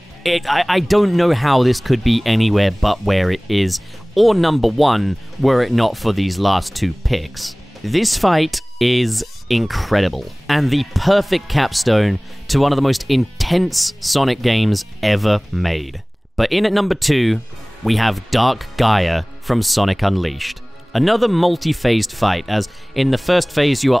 it, I, I don't know how this could be anywhere but where it is, or number one, were it not for these last two picks. This fight is incredible, and the perfect capstone to one of the most intense Sonic games ever made. But in at number two, we have Dark Gaia from Sonic Unleashed. Another multi-phased fight, as in the first phase you are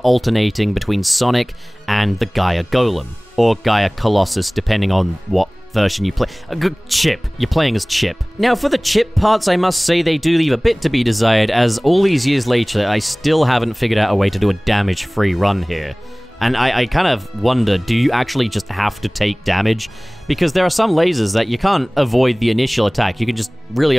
alternating between Sonic and the Gaia Golem, or Gaia Colossus, depending on what version you play. A good Chip. You're playing as Chip. Now, for the Chip parts, I must say they do leave a bit to be desired, as all these years later, I still haven't figured out a way to do a damage-free run here. And I, I, kind of wonder, do you actually just have to take damage? Because there are some lasers that you can't avoid the initial attack. You can just really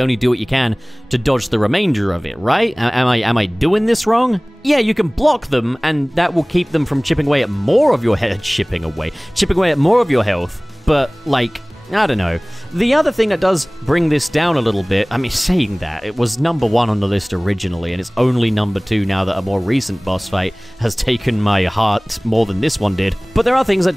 only do what you can to dodge the remainder of it, right? Am I am I doing this wrong? Yeah, you can block them, and that will keep them from chipping away at more of your head, chipping away, chipping away at more of your health but like I don't know. The other thing that does bring this down a little bit, I mean, saying that, it was number one on the list originally, and it's only number two now that a more recent boss fight has taken my heart more than this one did. But there are things that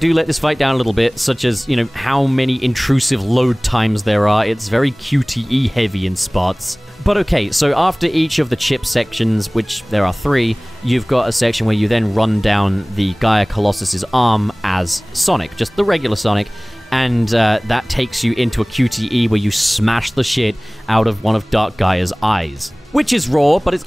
do let this fight down a little bit, such as, you know, how many intrusive load times there are. It's very QTE heavy in spots. But okay, so after each of the chip sections, which there are three, you've got a section where you then run down the Gaia Colossus's arm as Sonic, just the regular Sonic, and uh, that takes you into a QTE where you smash the shit out of one of Dark Gaia's eyes. Which is raw, but it's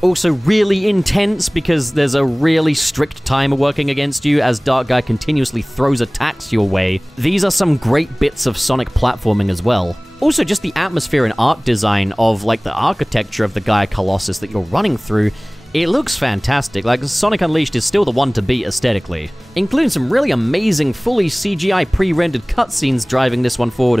also really intense because there's a really strict timer working against you as Dark Gaia continuously throws attacks your way. These are some great bits of Sonic platforming as well. Also, just the atmosphere and art design of like the architecture of the Gaia Colossus that you're running through it looks fantastic, like Sonic Unleashed is still the one to beat aesthetically, including some really amazing fully CGI pre-rendered cutscenes driving this one forward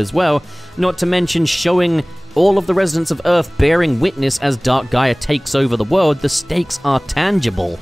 as well, not to mention showing all of the residents of Earth bearing witness as Dark Gaia takes over the world, the stakes are tangible.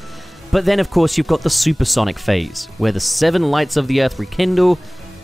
But then of course you've got the supersonic phase, where the seven lights of the Earth rekindle,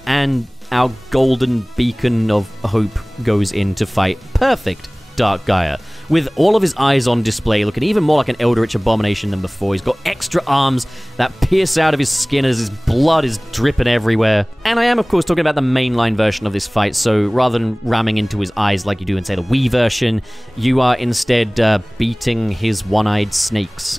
and our golden beacon of hope goes in to fight perfect Dark Gaia with all of his eyes on display, looking even more like an Eldritch abomination than before. He's got extra arms that pierce out of his skin as his blood is dripping everywhere. And I am, of course, talking about the mainline version of this fight, so rather than ramming into his eyes like you do in, say, the Wii version, you are instead uh, beating his one-eyed snakes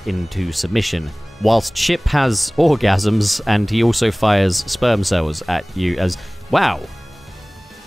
into submission whilst Chip has orgasms and he also fires sperm cells at you as, wow,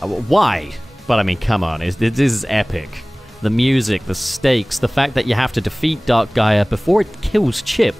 uh, why? But I mean, come on, this is epic the music, the stakes, the fact that you have to defeat Dark Gaia before it kills Chip.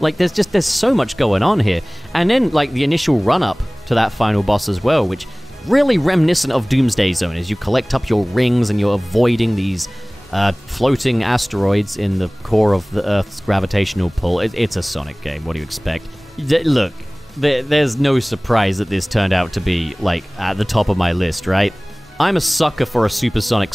Like, there's just, there's so much going on here. And then, like, the initial run-up to that final boss as well, which really reminiscent of Doomsday Zone as you collect up your rings and you're avoiding these uh, floating asteroids in the core of the Earth's gravitational pull. It, it's a Sonic game. What do you expect? D look, there, there's no surprise that this turned out to be, like, at the top of my list, right? I'm a sucker for a supersonic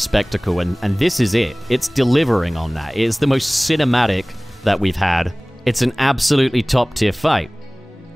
spectacle, and, and this is it. It's delivering on that. It's the most cinematic that we've had. It's an absolutely top tier fight.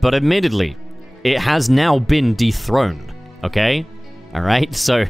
But admittedly, it has now been dethroned, okay? Alright, so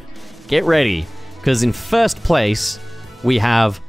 get ready, because in first place, we have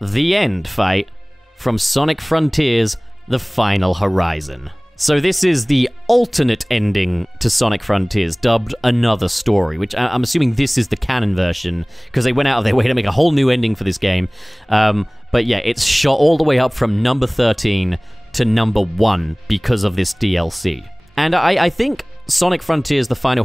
the end fight from Sonic Frontiers The Final Horizon. So this is the alternate ending to Sonic Frontiers, dubbed Another Story, which I'm assuming this is the canon version, because they went out of their way to make a whole new ending for this game. Um, but yeah, it's shot all the way up from number 13 to number 1 because of this DLC. And I, I think Sonic Frontiers The Final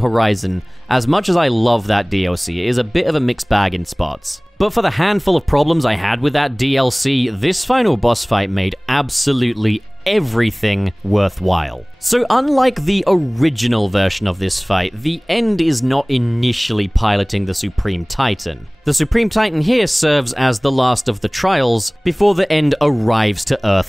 Horizon, as much as I love that DLC, is a bit of a mixed bag in spots. But for the handful of problems I had with that DLC, this final boss fight made absolutely everything worthwhile. So unlike the original version of this fight, the end is not initially piloting the Supreme Titan. The Supreme Titan here serves as the last of the trials before the end arrives to Earth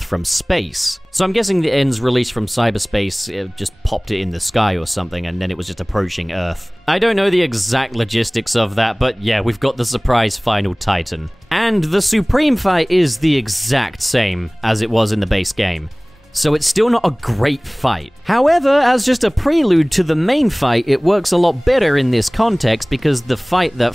from space. So I'm guessing the end's released from cyberspace it just popped it in the sky or something and then it was just approaching Earth. I don't know the exact logistics of that, but yeah, we've got the surprise final Titan. And the Supreme fight is the exact same as it was in the base game so it's still not a great fight. However, as just a prelude to the main fight, it works a lot better in this context because the fight that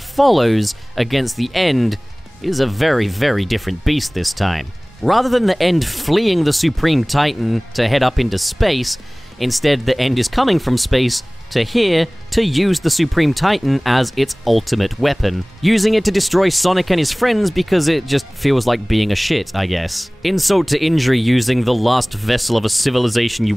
follows against the end is a very, very different beast this time. Rather than the end fleeing the Supreme Titan to head up into space, instead the end is coming from space to here to use the Supreme Titan as its ultimate weapon, using it to destroy Sonic and his friends because it just feels like being a shit, I guess. Insult to injury using the last vessel of a civilization you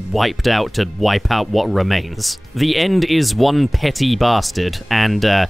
wiped out to wipe out what remains. The end is one petty bastard, and uh,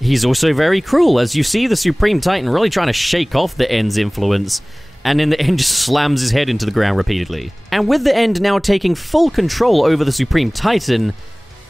he's also very cruel, as you see the Supreme Titan really trying to shake off the end's influence and in the end just slams his head into the ground repeatedly. And with the end now taking full control over the Supreme Titan,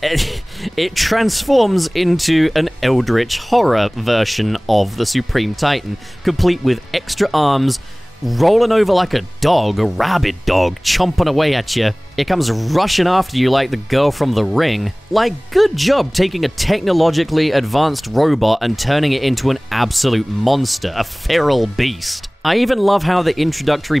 it transforms into an eldritch horror version of the Supreme Titan, complete with extra arms, rolling over like a dog, a rabid dog, chomping away at you. It comes rushing after you like the girl from The Ring. Like, good job taking a technologically advanced robot and turning it into an absolute monster, a feral beast. I even love how the introductory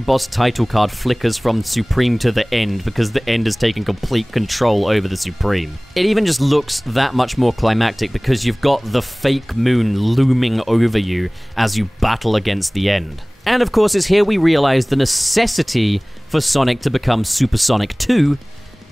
boss title card flickers from Supreme to the end because the end has taken complete control over the Supreme. It even just looks that much more climactic because you've got the fake moon looming over you as you battle against the end. And of course, it's here we realize the necessity for Sonic to become Supersonic 2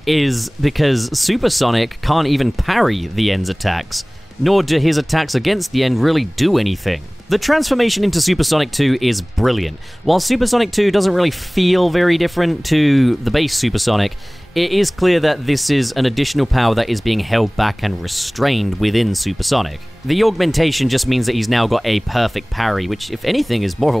is because Supersonic can't even parry the end's attacks, nor do his attacks against the end really do anything. The transformation into Supersonic 2 is brilliant. While Supersonic 2 doesn't really feel very different to the base Supersonic, it is clear that this is an additional power that is being held back and restrained within Supersonic. The augmentation just means that he's now got a perfect parry, which, if anything, is more of a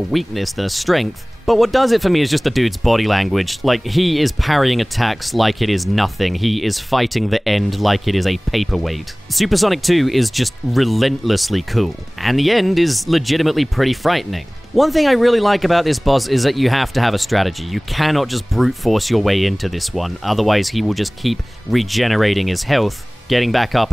weakness than a strength. But what does it for me is just the dude's body language. Like, he is parrying attacks like it is nothing. He is fighting the end like it is a paperweight. Supersonic 2 is just relentlessly cool. And the end is legitimately pretty frightening. One thing I really like about this boss is that you have to have a strategy. You cannot just brute force your way into this one, otherwise he will just keep regenerating his health, getting back up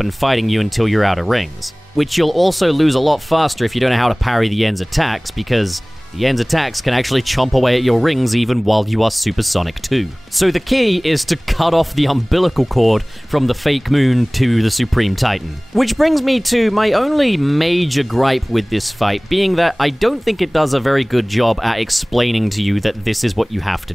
and fighting you until you're out of rings. Which you'll also lose a lot faster if you don't know how to parry the End's attacks, because the End's attacks can actually chomp away at your rings even while you are supersonic too. So the key is to cut off the umbilical cord from the fake moon to the Supreme Titan. Which brings me to my only major gripe with this fight, being that I don't think it does a very good job at explaining to you that this is what you have to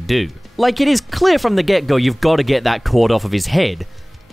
do. Like, it is clear from the get-go you've got to get that cord off of his head,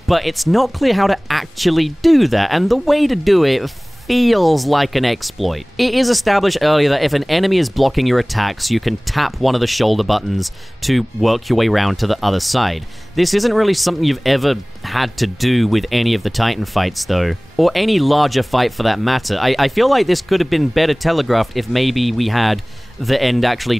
but it's not clear how to actually do that, and the way to do it feels like an exploit. It is established earlier that if an enemy is blocking your attacks, you can tap one of the shoulder buttons to work your way around to the other side. This isn't really something you've ever had to do with any of the Titan fights, though. Or any larger fight for that matter. I, I feel like this could have been better telegraphed if maybe we had the end actually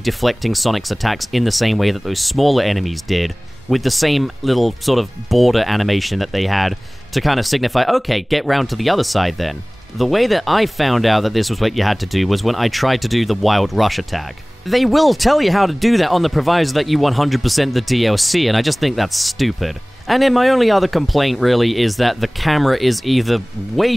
deflecting Sonic's attacks in the same way that those smaller enemies did, with the same little sort of border animation that they had to kind of signify, okay, get round to the other side then. The way that I found out that this was what you had to do was when I tried to do the Wild Rush attack. They will tell you how to do that on the proviso that you 100% the DLC, and I just think that's stupid. And then my only other complaint really is that the camera is either way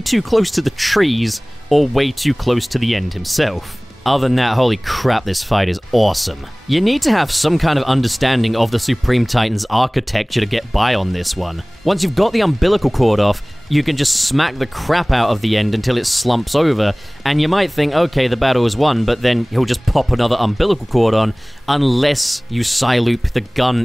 too close to the trees or way too close to the end himself. Other than that, holy crap, this fight is awesome. You need to have some kind of understanding of the Supreme Titan's architecture to get by on this one. Once you've got the umbilical cord off, you can just smack the crap out of the end until it slumps over, and you might think, okay, the battle is won, but then he'll just pop another umbilical cord on, unless you Cyloop the gun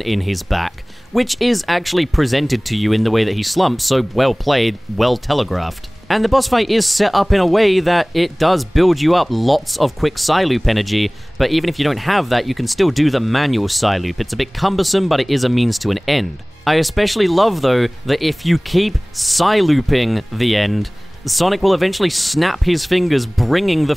in his back, which is actually presented to you in the way that he slumps, so well played, well telegraphed. And the boss fight is set up in a way that it does build you up lots of quick Cyloop energy, but even if you don't have that, you can still do the manual Cyloop. It's a bit cumbersome, but it is a means to an end. I especially love, though, that if you keep Cylooping the end, Sonic will eventually snap his fingers, bringing the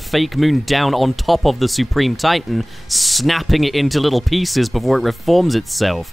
fake moon down on top of the Supreme Titan, snapping it into little pieces before it reforms itself.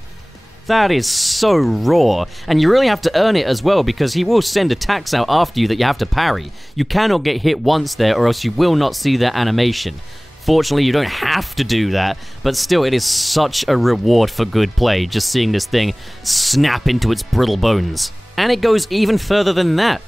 That is so raw, and you really have to earn it as well because he will send attacks out after you that you have to parry. You cannot get hit once there or else you will not see that animation. Fortunately, you don't have to do that, but still, it is such a reward for good play just seeing this thing snap into its brittle bones. And it goes even further than that.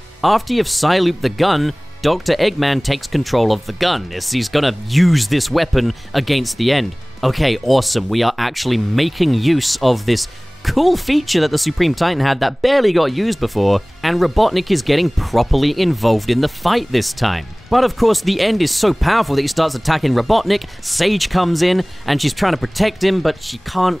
After you've Cylooped the gun, Dr. Eggman takes control of the gun as he's gonna use this weapon against the end. Okay, awesome. We are actually making use of this cool feature that the Supreme Titan had that barely got used before, and Robotnik is getting properly involved in the fight this time. But of course, the end is so powerful that he starts attacking Robotnik, Sage comes in, and she's trying to protect him, but she can't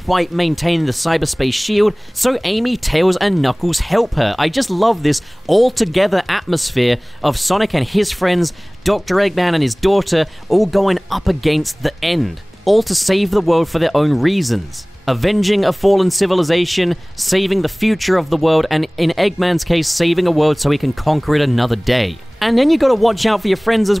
quite maintain the cyberspace shield, so Amy, Tails, and Knuckles help her. I just love this all-together atmosphere of Sonic and his friends, Dr. Eggman and his daughter, all going up against the end all to save the world for their own reasons. Avenging a fallen civilization, saving the future of the world, and in Eggman's case, saving a world so he can conquer it another day. And then you gotta watch out for your friends as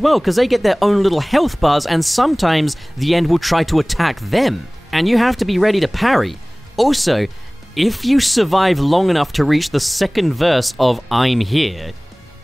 well, because they get their own little health bars, and sometimes the end will try to attack them. And you have to be ready to parry. Also, if you survive long enough to reach the second verse of I'm Here,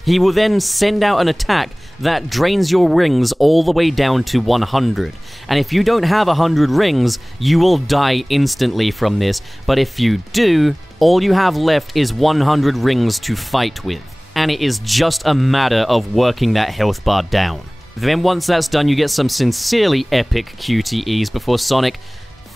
he will then send out an attack that drains your rings all the way down to 100. And if you don't have 100 rings, you will die instantly from this. But if you do, all you have left is 100 rings to fight with. And it is just a matter of working that health bar down. Then once that's done, you get some sincerely epic QTEs before Sonic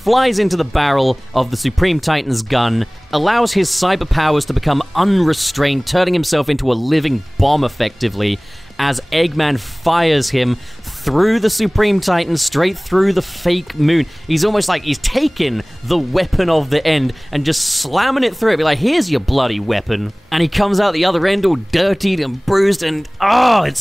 flies into the barrel of the Supreme Titan's gun, allows his cyber powers to become unrestrained, turning himself into a living bomb effectively, as Eggman fires him through the Supreme Titan, straight through the fake moon. He's almost like he's taken the weapon of the end and just slamming it through it. Be like, here's your bloody weapon. And he comes out the other end all dirtied and bruised, and oh, it's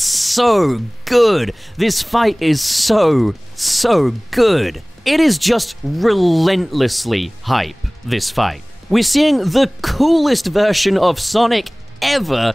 so good. This fight is so, so good. It is just relentlessly hype, this fight. We're seeing the coolest version of Sonic ever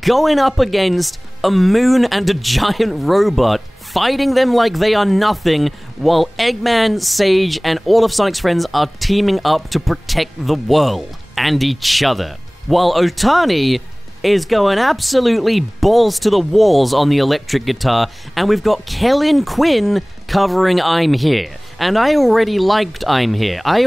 going up against a moon and a giant robot, fighting them like they are nothing, while Eggman, Sage, and all of Sonic's friends are teaming up to protect the world and each other. While Ohtani is going absolutely balls to the walls on the electric guitar, and we've got Kellin Quinn covering I'm Here. And I already liked I'm Here. I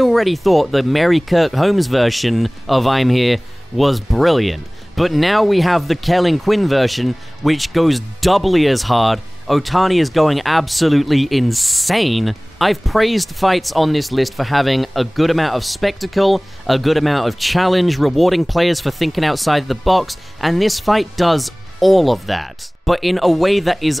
already thought the Merry Kirk-Holmes version of I'm Here was brilliant. But now we have the Kellin Quinn version, which goes doubly as hard. Ohtani is going absolutely insane. I've praised fights on this list for having a good amount of spectacle, a good amount of challenge, rewarding players for thinking outside the box, and this fight does all of that, but in a way that is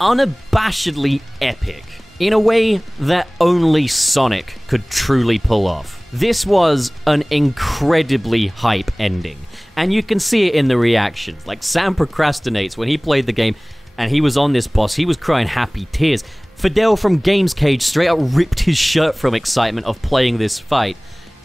unabashedly epic. In a way that only Sonic could truly pull off. This was an incredibly hype ending, and you can see it in the reactions. Like, Sam procrastinates when he played the game and he was on this boss, he was crying happy tears. Fidel from Games Cage straight up ripped his shirt from excitement of playing this fight.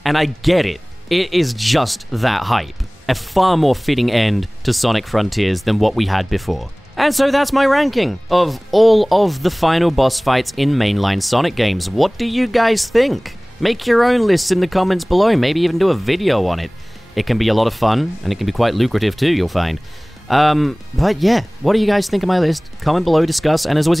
And I get it. It is just that hype. A far more fitting end to Sonic Frontiers than what we had before. And so that's my ranking of all of the final boss fights in mainline Sonic games. What do you guys think? Make your own lists in the comments below, maybe even do a video on it. It can be a lot of fun, and it can be quite lucrative too, you'll find. Um, but yeah, what do you guys think of my list? Comment below, discuss, and as always,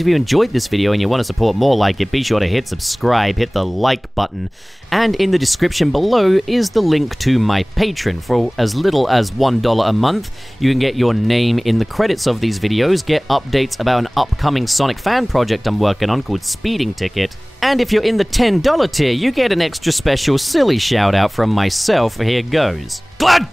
if you enjoyed this video and you want to support more like it, be sure to hit subscribe, hit the like button, and in the description below is the link to my Patreon. For as little as $1 a month, you can get your name in the credits of these videos, get updates about an upcoming Sonic fan project I'm working on called Speeding Ticket, and if you're in the $10 tier, you get an extra special silly shout out from myself. Here goes. Glad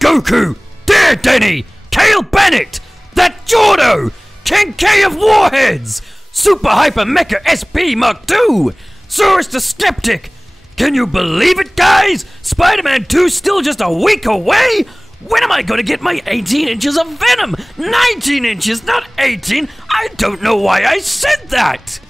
Goku! Dear Denny! Cale Bennett, that Jordo, King K of Warheads, Super Hyper Mecha SP Mark II, Saurus the Skeptic. Can you believe it, guys? Spider-Man 2 still just a week away? When am I gonna get my 18 inches of Venom? 19 inches, not 18. I don't know why I said that.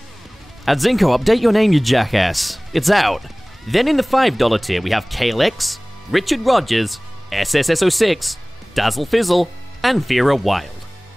At Zinco, update your name, you jackass. It's out. Then in the $5 tier, we have Kalex, Richard Rogers, SSS06, Dazzle Fizzle, and Vera Wild.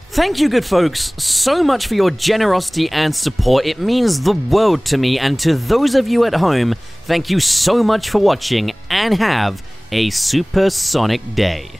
Thank you, good folks, so much for your generosity and support. It means the world to me, and to those of you at home, thank you so much for watching, and have a supersonic day.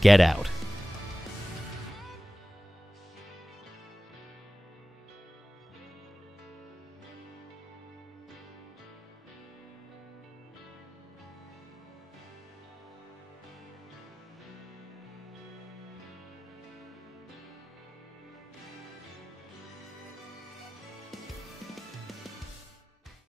Get out.